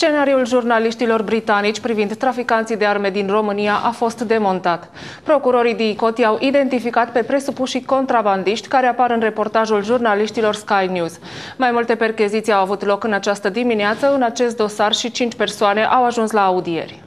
Scenariul jurnaliștilor britanici privind traficanții de arme din România a fost demontat. Procurorii DICOT i-au identificat pe presupuși contrabandiști care apar în reportajul jurnaliștilor Sky News. Mai multe percheziții au avut loc în această dimineață în acest dosar și cinci persoane au ajuns la audieri.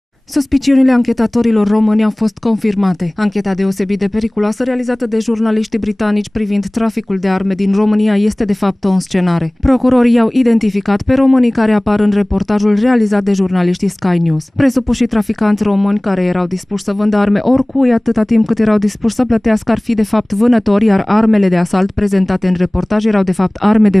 Suspiciunile anchetatorilor români au fost confirmate. Ancheta deosebit de periculoasă realizată de jurnaliștii britanici privind traficul de arme din România este de fapt o înscenare. Procurorii au identificat pe românii care apar în reportajul realizat de jurnaliștii Sky News. Presupușii traficanți români care erau dispuși să vândă arme oricui atâta timp cât erau dispuși să plătească ar fi de fapt vânători, iar armele de asalt prezentate în reportaj erau de fapt arme de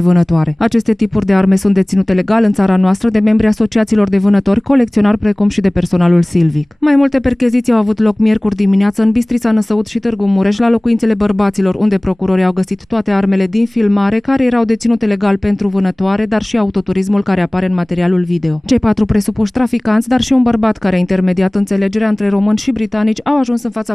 vânătoare. Aceste tipuri de arme sunt deținute legal în țara noastră de membri asociațiilor de vânători, colecționari precum și de personal personalul silvic. Mai multe percheziții au avut loc miercuri dimineață în Bistrița, Năsăud și Târgu Mureș, la locuințele bărbaților, unde procurorii au găsit toate armele din filmare care erau deținute legal pentru vânătoare, dar și autoturismul care apare în materialul video. Cei patru presupuși traficanți, dar și un bărbat care a intermediat înțelegerea între români și britanici, au ajuns în fața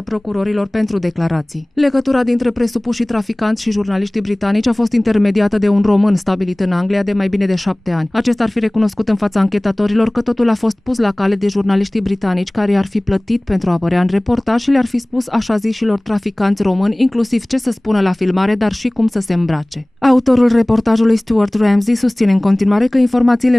procurorilor pentru declarații. Legătura dintre presupuși traficanți și jurnaliștii britanici a fost intermediată de un român stabilit în Anglia de mai bine de șapte ani. Acesta ar fi recunoscut în fața anchetatorilor că totul a fost pus la cale de jurnaliștii britanici care i-ar fi plătit pentru a apărea în reportaj și le-ar fi spus așa zișilor traficanți români, inclusiv ce să spună la filmare, dar și cum să se îmbrace. Autorul reportajului Stuart Ramsey susține în continuare că informațiile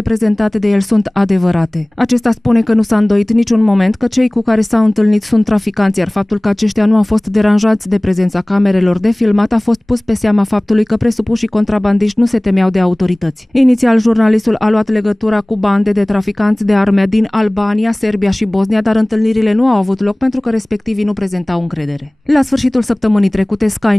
prezentate de el sunt adevărate. Acesta spune că nu s-a îndoit niciun moment că cei cu care s-au întâlnit sunt traficanți, iar faptul că aceștia nu au fost deranjați de prezența camerelor de filmat a fost pus pe seama faptului că presupușii contrabandiști nu se temeau de autorități. Inițial, jurnalistul a luat legătura cu bande de traficanți de arme din Albania, Serbia și Bosnia, dar întâlnirile nu au avut loc pentru că respectivii nu prezentau încredere. La sfârșitul săptămânii trecute, Sky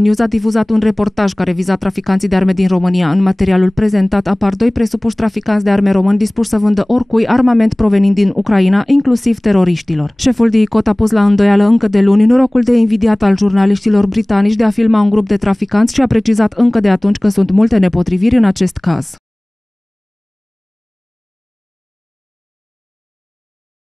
News a difuzat un reportaj care viza traficanții de arme din România. În materialul prezentat apar doi presupuși traficanți de arme români dispuși să vândă oricui armament provenind din Ucraina, inclusiv teroriștilor. Șeful DICOT a pus la îndoială încă de luni norocul de invidiat al jurnaliștilor britanici de a filma un grup de traficanți și a precizat încă de atunci că sunt multe nepotriviri în acest caz.